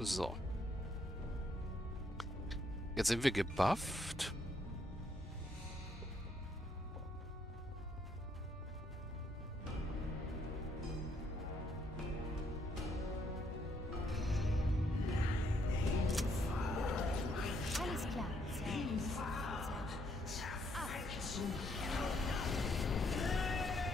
So. Jetzt sind wir gebufft.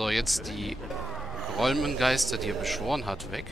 So, jetzt die Räumengeister, die er beschworen hat, weg.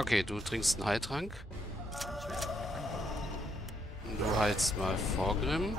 Okay, du trinkst einen Heiltrank. Du heilst mal Vorgrim.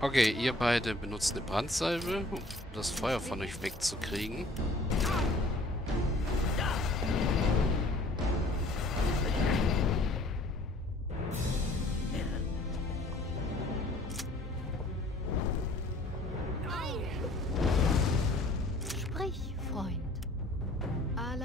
Okay, ihr beide benutzt eine Brandsalbe, um das Feuer von euch wegzukriegen.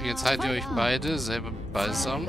Jetzt haltet ihr euch beide selber balsam.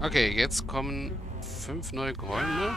Okay, jetzt kommen fünf neue Räume.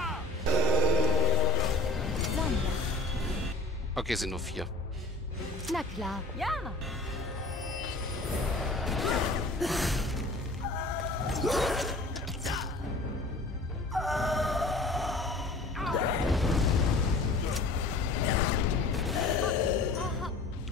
Sander. Okay, sind nur vier. Na klar. Ja.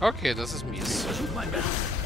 Okay, das ist mies.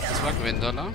Das war Gwendala.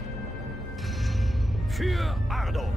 Für Ardo.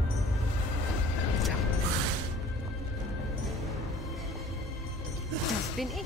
Das bin ich.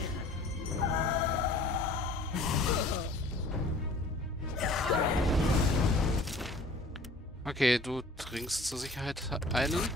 Okay, du trinkst zur Sicherheit einen.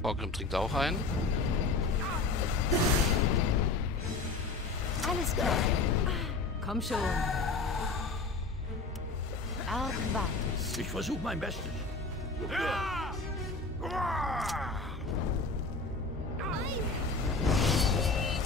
Vorgrim trinkt auch einen. Alles klar. Komm schon. Arquatus. Ich versuche mein Bestes.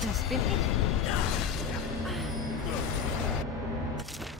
Das bin ich.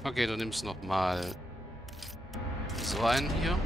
Okay, du nimmst noch mal so einen hier.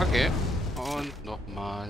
Okay. Mal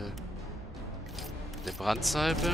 eine Brandsalbe.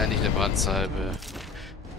Äh, nicht eine Brandsalbe.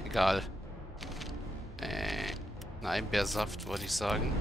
Egal. Äh, ein Einbeersaft, wollte ich sagen.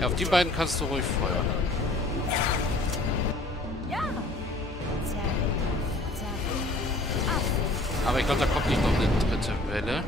Ja, auf die beiden kannst du ruhig feuern. Aber ich glaube, da kommt nicht noch eine dritte Welle.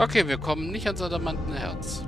Okay, wir kommen nicht ans Adamantenherz.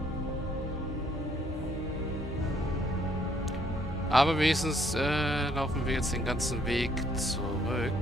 Aber wenigstens äh, laufen wir jetzt den ganzen Weg zurück.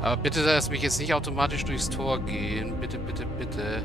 Aber bitte lass mich jetzt nicht automatisch durchs Tor gehen. Bitte, bitte, bitte.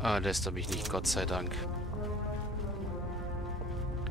Ah, lässt er mich nicht, Gott sei Dank.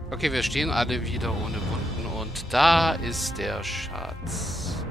Okay, wir stehen alle wieder ohne Wunden und da ist der Schatz.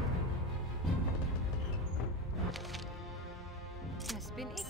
Das bin ich.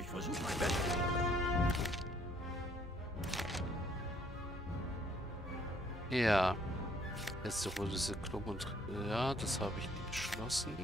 Ich versuche mein Bestes. Ja. Letzte Rose Klum und... Ja, das habe ich geschlossen.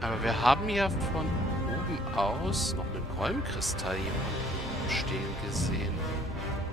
Aber wir haben ja von oben aus noch einen Räumkristall hier stehen gesehen.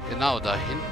Genau, da hinten.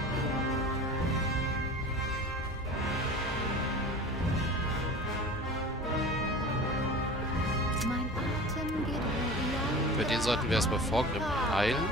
Für den sollten wir erstmal Vorgrimm heilen.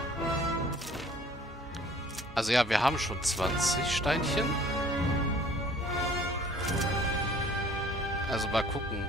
Also ja, wir haben schon 20 Steinchen. Also mal gucken.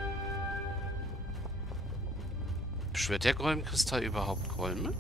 Beschwert der Gräumkristall überhaupt Gräume?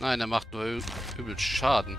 Nein, er macht nur übel Schaden.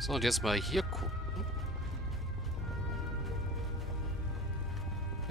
So, und jetzt mal hier gucken.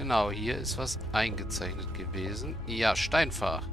Genau, hier ist was eingezeichnet gewesen. Ja, Steinfach.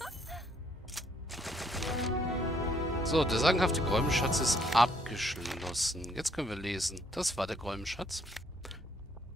So, der sagenhafte Gräumenschatz ist abgeschlossen. Jetzt können wir lesen. Das war der Gräumenschatz.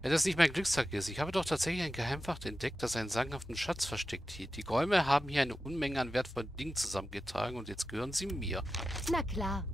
Wenn das nicht mein Glückstag ist, ich habe doch tatsächlich ein Geheimfach entdeckt, das einen sagenhaften Schatz versteckt hielt. Die Gräume haben hier eine Unmenge an wertvollen Dingen zusammengetragen und jetzt gehören sie mir. Na klar.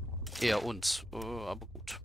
Eher uns, äh, aber gut.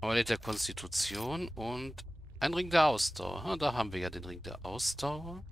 Amulett der Konstitution und ein Ring der Ausdauer. Da haben wir ja den Ring der Ausdauer.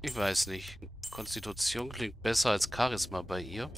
Ich weiß nicht. Konstitution klingt besser als Charisma bei ihr.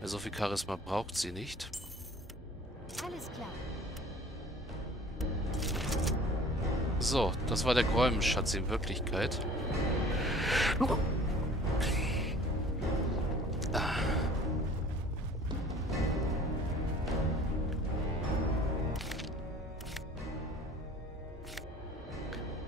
Ja, so viel Charisma braucht sie nicht. Alles klar. So, das war der Gräumenschatz in Wirklichkeit.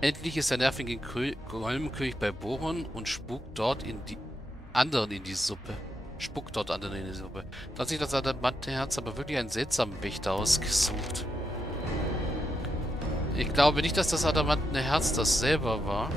Endlich ist der nervige Kö- Gräumenkönig bei Boron und spukt dort in die anderen in die Suppe. Spuckt dort anderen in die Suppe. Da hat sich das Adamante-Herz aber wirklich einen seltsamen Wächter ausgesucht. Ich glaube nicht, dass das adamantene Herz das selber war.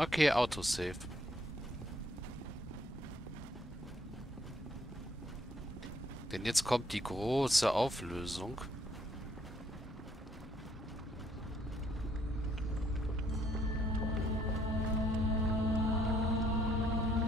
Okay, Autosave. Denn jetzt kommt die große Auflösung.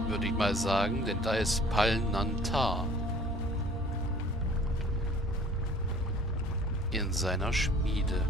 Würde ich mal sagen, denn da ist Palnantar. In seiner Schmiede.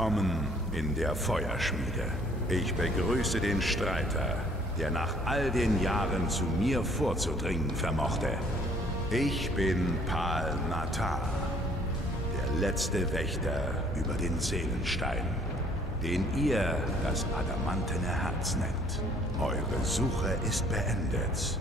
Willkommen in der Feuerschmiede. Ich begrüße den Streiter, der nach all den Jahren zu mir vorzudringen vermochte. Ich bin Pal Natar, der letzte Wächter über den Seelenstein, den ihr das adamantene Herz nennt. Eure Suche ist beendet.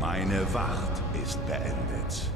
Meine Wacht ist beendet.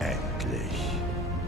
Endlich.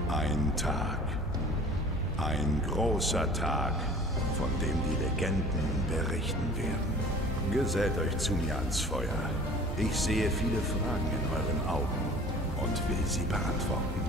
Ein Tag. Ein großer Tag, von dem die Legenden berichten werden. Gesellt euch zu mir ans Feuer. Ich sehe viele Fragen in euren Augen und will sie beantworten.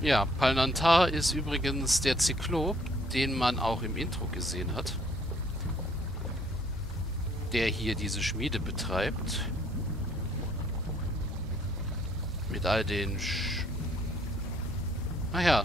Ja, Palnantar ist übrigens der Zyklop, den man auch im Intro gesehen hat. Der hier diese Schmiede betreibt. Mit all den... Sch naja,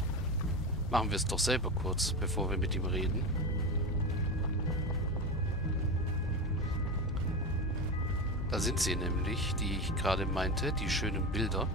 machen wir es doch selber kurz, bevor wir mit ihm reden. Da sind sie nämlich, die ich gerade meinte, die schönen Bilder.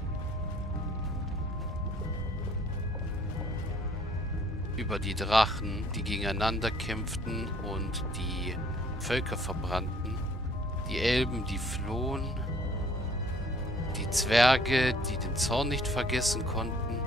Über die Drachen, die gegeneinander kämpften und die Völker verbrannten. Die Elben, die flohen. Die Zwerge, die den Zorn nicht vergessen konnten.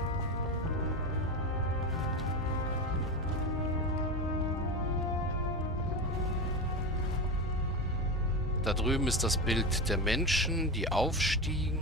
Da drüben ist das Bild der Menschen, die aufstiegen.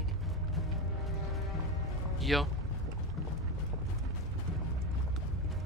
Hier.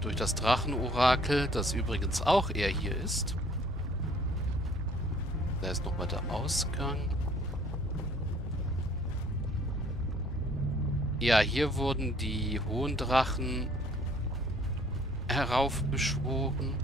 Durch das Drachenorakel, das übrigens auch er hier ist. Da ist nochmal der Ausgang. Ja, hier wurden die hohen Drachen heraufbeschworen.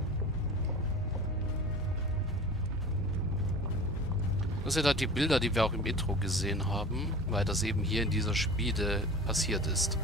Das sind halt die Bilder, die wir auch im Intro gesehen haben, weil das eben hier in dieser Spiele passiert ist.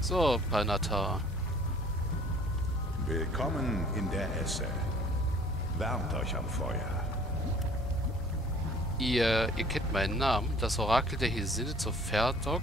So, Palnatar. Willkommen in der Esse. Wärmt euch am Feuer. Ihr, ihr kennt meinen Namen. Das Orakel der Hesinde zur Ferdok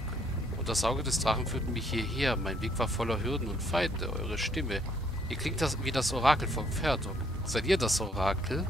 und das Auge des Drachen führten mich hierher. Mein Weg war voller Hürden und Feinde. Eure Stimme. Ihr klingt das wie das Orakel vom Ferdok. Seid ihr das Orakel?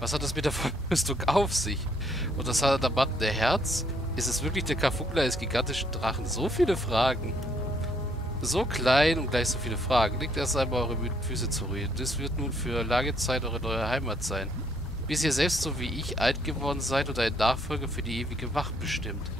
Was hat das mit der Verrüstung auf sich? Und das hat der Button der Herz? Ist es wirklich der Kafukler des gigantischen Drachen? So viele Fragen. So klein und gleich so viele Fragen. Legt erst einmal eure müden Füße zu ruhen. Das wird nun für lange Zeit eure neue Heimat sein. Bis ihr selbst so wie ich alt geworden seid und einen Nachfolger für die ewige Wacht bestimmt.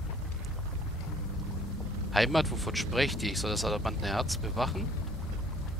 Heimat, wovon sprecht ihr? Ich soll das adamantene Herz bewachen?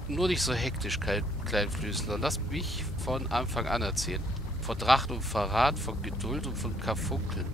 Nur nicht so hektisch, Kleinflüsler. Lasst mich von Anfang an erzählen. Von Drachen und Verrat, von Geduld und von Karfunkeln.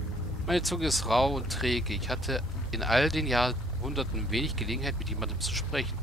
Meine Zunge ist rau und träge. Ich hatte in all den Jahrhunderten wenig Gelegenheit, mit jemandem zu sprechen.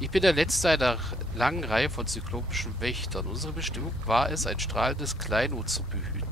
Ich bin der Letzte einer langen Reihe von zyklopischen Wächtern. Unsere Bestimmung war es, ein strahlendes Kleinod zu behüten.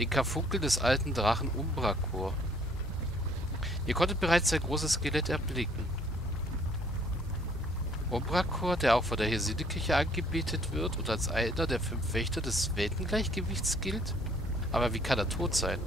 Den Karfunkel des alten Drachen Umbrakor. Ihr konntet bereits sein großes Skelett erblicken. Umbrakor, der auch von der Hesidekirche angebetet wird und als einer der fünf Wächter des Weltengleichgewichts gilt? Aber wie kann er tot sein?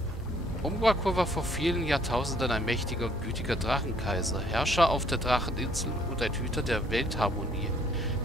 Umbrakor war vor vielen Jahrtausenden ein mächtiger und gütiger Drachenkaiser, Herrscher auf der Dracheninsel und ein Hüter der Weltharmonie.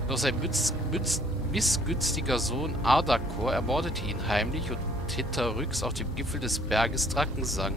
Doch sein mütz, mütz, missgünstiger Sohn Ardakor ermordete ihn heimlich und hinterrücks auf dem Gipfel des Berges Drakensang,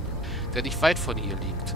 der nicht weit von hier liegt.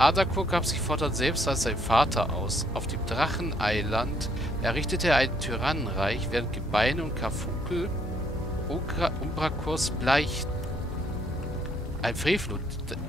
Ardakor gab sich fortan selbst als sein Vater aus. Auf dem Dracheneiland errichtete er ein Tyrannenreich, während Gebeine und Karfunkel Umbrakors bleichten. Ein Frevel und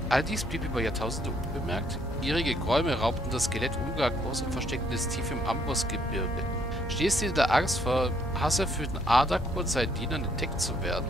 all dies blieb über Jahrtausende unbemerkt. Gierige Gräume raubten das Skelett Umbrakors und versteckten es tief im Ambosgebirge. Stehst du in der Angst vor hasserfüllten Ardakor und seinen Dienern entdeckt zu werden.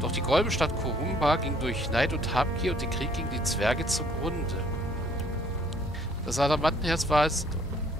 Doch die Gräumelstadt Korumba ging durch Neid und Habgier und den Krieg gegen die Zwerge zugrunde. Das Adamantenherz war es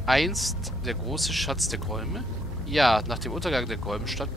einst der große Schatz der Gräume? Ja, nach dem Untergang der Gräumelstadt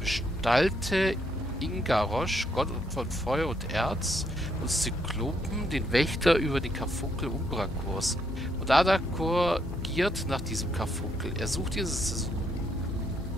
bestallte Ingarosch, Gott von Feuer und Erz, und Zyklopen, den Wächter über die Karfunkel Umbrakors. Und Adakor giert nach diesem Karfunkel. Er sucht ihn,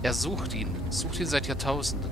er sucht ihn, sucht ihn seit Jahrtausenden.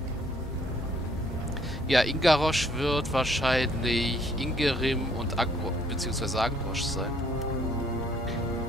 Ja, Ingarosch wird wahrscheinlich Ingerim und Agro bzw. Agrosch sein.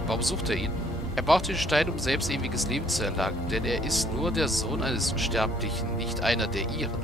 Warum sucht er ihn? Er braucht den Stein, um selbst ewiges Leben zu erlangen, denn er ist nur der Sohn eines Unsterblichen, nicht einer der ihren.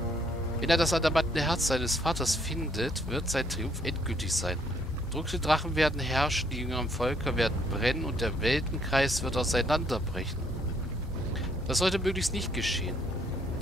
Wenn er das adamantene Herz seines Vaters findet, wird sein Triumph endgültig sein. Druckte Drachen werden herrschen, die jüngeren Völker werden brennen und der Weltenkreis wird auseinanderbrechen. Das sollte möglichst nicht geschehen.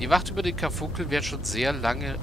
Die Wacht über den Karfunkel währt schon sehr lange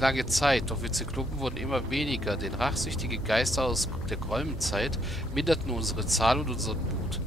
lange Zeit, doch wir Zyklopen wurden immer weniger, denn rachsüchtige Geister aus der Gräumenzeit minderten unsere Zahl und unseren Mut.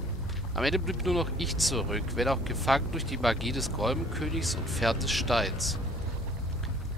Am Ende blieb nur noch ich zurück, wenn auch gefangen durch die Magie des Gräumenkönigs und Pferd des Steins.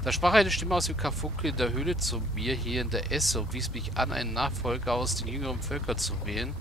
Da sprach eine Stimme aus dem Karfunkel in der Höhle zu mir hier in der Esse und wies mich an, einen Nachfolger aus den jüngeren Völkern zu wählen,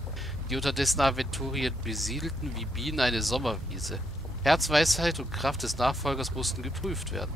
die unterdessen Aventurien besiedelten wie Bienen eine Sommerwiese. Herzweisheit und Kraft des Nachfolgers mussten geprüft werden.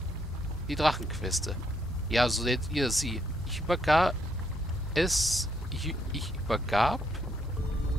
Die Drachenqueste. Ja, so nennt ihr sie. Ich übergab es. Ich, ich übergab.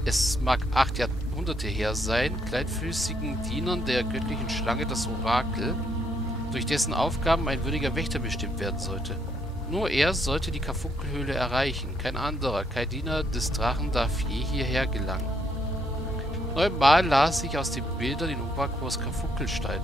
Es mag acht Jahrhunderte her sein, kleinfüßigen Dienern der göttlichen Schlange das Orakel, durch dessen Aufgaben ein würdiger Wächter bestimmt werden sollte. Nur er sollte die Karfunkelhöhle erreichen, kein anderer, kein Diener des Drachen darf je hierher gelangen. Neunmal las ich aus den Bildern in Ubakors Karfunkelstein.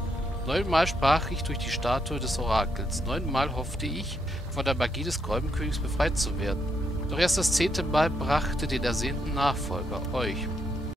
Neunmal sprach ich durch die Statue des Orakels. Neunmal hoffte ich, von der Magie des Gräubenkönigs befreit zu werden. Doch erst das zehnte Mal brachte den ersehnten Nachfolger, euch,